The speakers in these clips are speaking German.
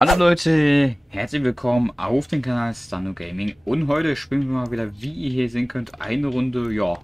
Hallo Leute, herzlich willkommen auf dem Kanal Stano Gaming und heute spielen wir mal wieder, wie ihr hier sehen könnt, eine Runde, ja,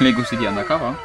Lego City Undercover.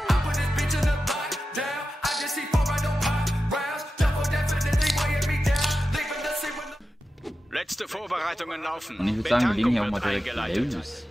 Letzte Vorbereitungen laufen. Und ich würde sagen, wir legen hier auch mal direkt los.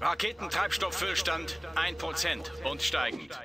Raketentreibstofffüllstand 1% und steigend.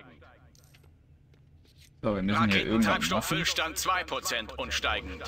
So, wir müssen hier. Raketentreibstofffüllstand 2% und steigend.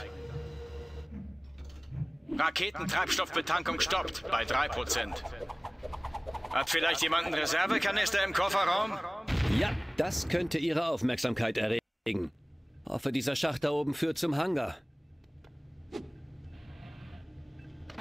Raketentreibstoffbetankung stoppt bei 3%. Hat vielleicht jemand einen Reservekanister im Kofferraum? Ja, das könnte Ihre Aufmerksamkeit erregen. Hoffe, dieser Schacht da oben führt zum Hangar.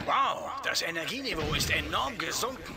Wow, das Energieniveau ist enorm gesunken.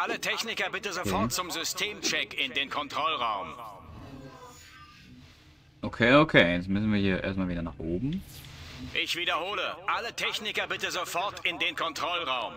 Alle Techniker bitte sofort zum Systemcheck in den Kontrollraum. Okay, okay, jetzt müssen wir hier erstmal wieder nach oben. Ich wiederhole, alle Techniker bitte sofort in den Kontrollraum.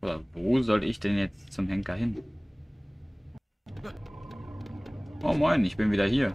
Oder wo soll ich denn jetzt zum Henker hin? Oh moin, ich bin wieder hier.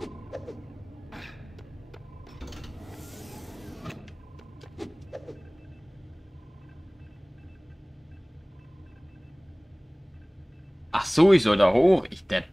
So, ich soll da hoch. Ich Depp.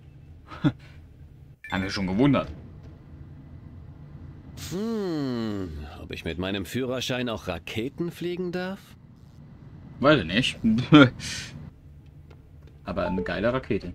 Haben wir schon gewundert. Hm, ob ich mit meinem Führerschein auch Raketen fliegen darf? Weiß ich nicht. Aber eine geile Rakete.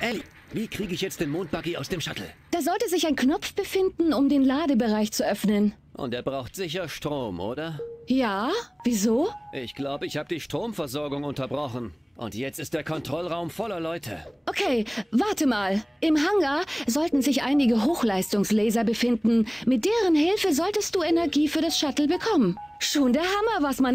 Ellie, wie kriege ich jetzt den Mondbuggy aus dem Shuttle? Da sollte sich ein Knopf befinden, um den Ladebereich zu öffnen. Und er braucht sicher Strom, oder? Ja? Wieso? Ich glaube, ich habe die Stromversorgung unterbrochen. Und jetzt ist der Kontrollraum voller Leute. Okay, warte mal. Im Hangar sollten sich einige Hochleistungslaser befinden. Mit deren Hilfe solltest du Energie für das Shuttle bekommen. Schon der Hammer, was man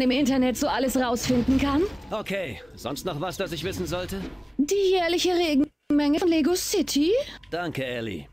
im Internet so alles rausfinden kann. Okay, sonst noch was, das ich wissen sollte? Die jährliche Regenmenge von Lego City? Danke, Ellie.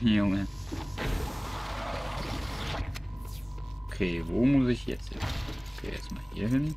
Junge. Okay, wo muss ich jetzt hin? Okay, erstmal hier hin.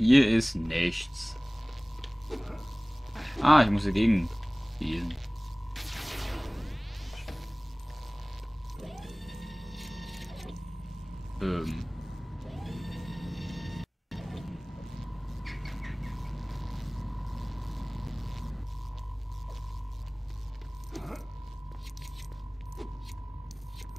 Hier ist nichts. Ah, ich muss dagegen spielen. Ähm.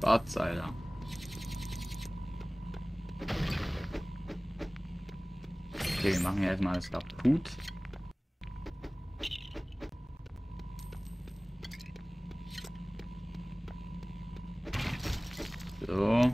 Was, Alter? Okay, wir machen erstmal alles kaputt. So.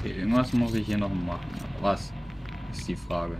Okay, irgendwas muss ich hier noch machen. Was? Ist die Frage.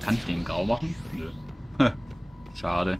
Kann ich den grau machen? Nö. Schade.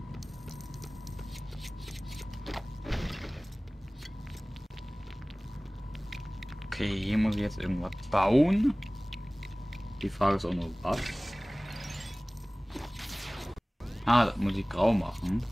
Okay, hier muss ich jetzt irgendwas bauen. Die Frage ist auch nur, was? Ah, das muss ich grau machen.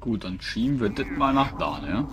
Gut, dann schieben wir das mal nach da, ne?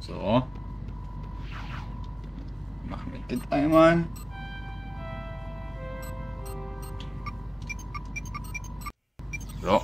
So. Das einmal. So.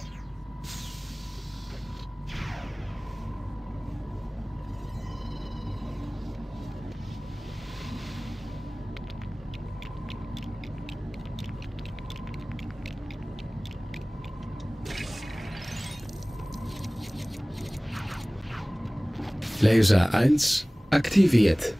Laser 1 aktiviert.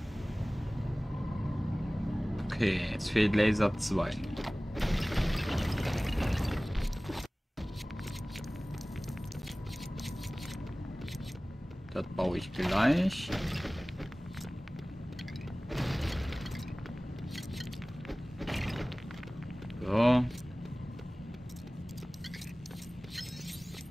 Okay, jetzt fehlt Laser 2. Das baue ich gleich. So.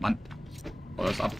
Mann. Hau das ab.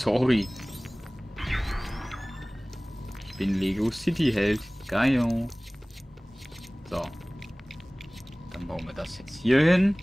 Sorry. Ich bin Lego City Held. Geil. So. Dann bauen wir das jetzt hier hin.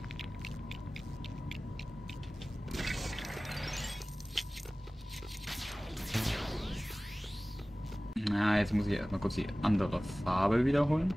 Na, jetzt muss ich erstmal kurz die andere Farbe wiederholen.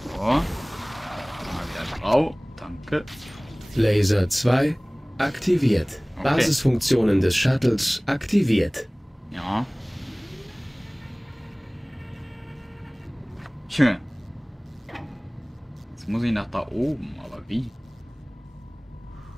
So. Mal wieder grau. Danke. Laser 2 aktiviert. Okay. Basisfunktionen des Shuttles aktiviert. Ja. Schön. Jetzt muss ich nach da oben, aber wie?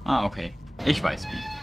Ah, okay. Ich weiß wie.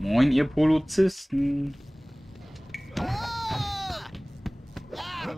Moin, ihr Polizisten.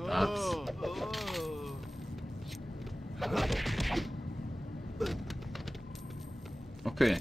Das. Okay.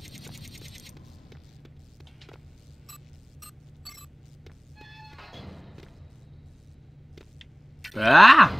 Ah!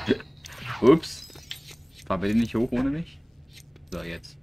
Ups. War bitte nicht hoch ohne mich? So, jetzt.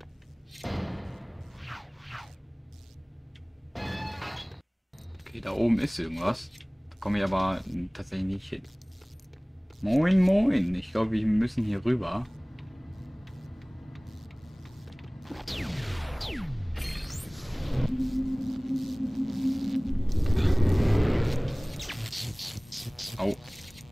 Okay, da oben ist irgendwas. Da komme ich aber tatsächlich nicht hin. Moin, moin. Ich glaube, wir müssen hier rüber.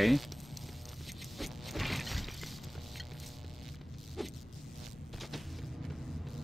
Okay.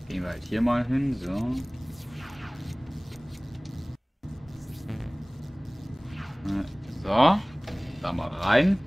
Gehen wir halt hier mal hin, so. So. Da mal rein.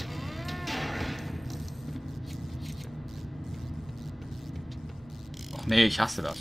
Och nee, ich hasse das.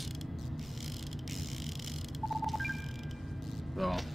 So.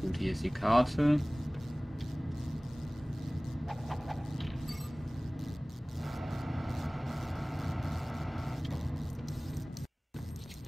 Gut, hier ist die Karte.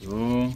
So.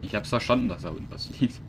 Ich hab's verstanden, dass da unten was liegt.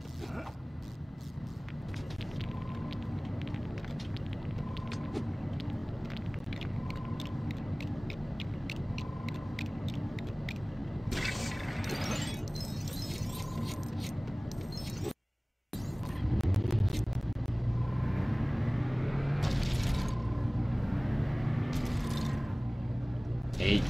Ey.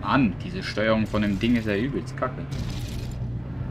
Mann, diese Steuerung von dem Ding ist ja übelst kacke.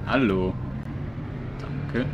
Hallo. Danke.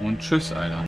Und tschüss, Alter.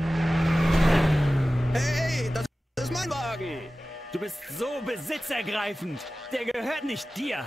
Hey, das ist mein Wagen! Du bist so besitzergreifend. Der gehört nicht dir.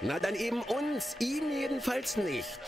Na dann eben uns, ihm jedenfalls nicht.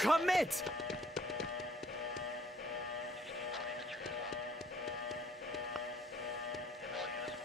Komm mit!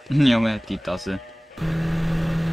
Junge, die Tasse.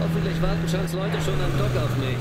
Hoffentlich warten Charles Leute schon am Dock auf mich.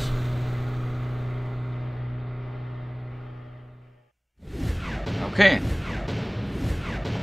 Okay.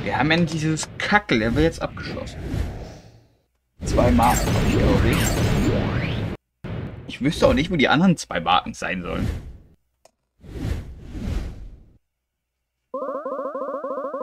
Wir haben endlich dieses Kack-Level jetzt abgeschlossen. Zwei ich, glaube ich. Ich wüsste auch nicht, wo die anderen zwei Marken sein sollen.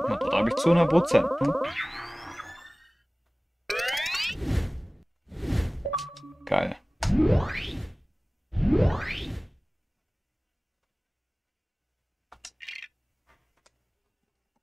Ja, dort habe ich zu 100 Prozent. Ne? Geil.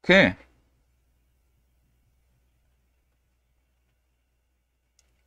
Okay.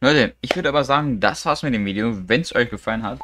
Leute, ich würde aber sagen, das war's mit dem Video. Wenn es euch gefallen hat,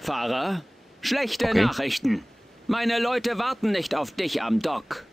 Fahrer, schlechte Okay. Nachrichten. Meine Leute warten nicht auf dich am Dock.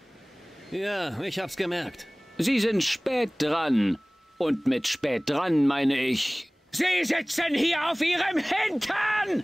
Ja, ich hab's gemerkt. Sie sind spät dran. Und mit spät dran meine ich... Sie sitzen hier auf ihrem Hintern!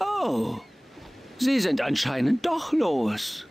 Oh, Sie sind anscheinend doch los.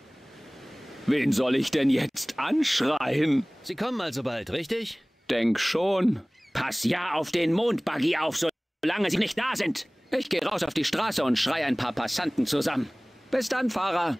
Wen soll ich denn jetzt anschreien? Sie kommen also bald, richtig? Denk schon. Pass ja auf den Mondbuggy auf, solange sie nicht da sind. Ich gehe raus auf die Straße und schrei ein paar Passanten zusammen. Bis dann, Fahrer.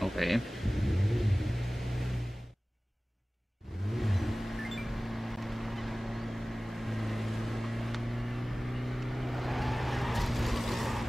Okay.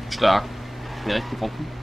Stark. Direkt getroffen.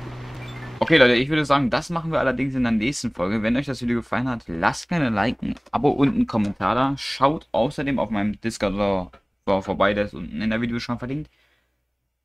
Okay, Leute, ich würde sagen, das machen wir allerdings in der nächsten Folge. Wenn euch das Video gefallen hat, lasst gerne Like, ein Abo und einen Kommentar da. Schaut außerdem auf meinem Discord vor- vorbei, der ist unten in der Video schon verlinkt.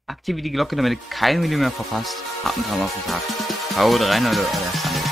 Aktiviert die Glocke, damit ihr kein Video mehr verpasst. Habt einen Traum auf den Tag. Haut rein, Leute, euer Sandro.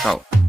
Ciao.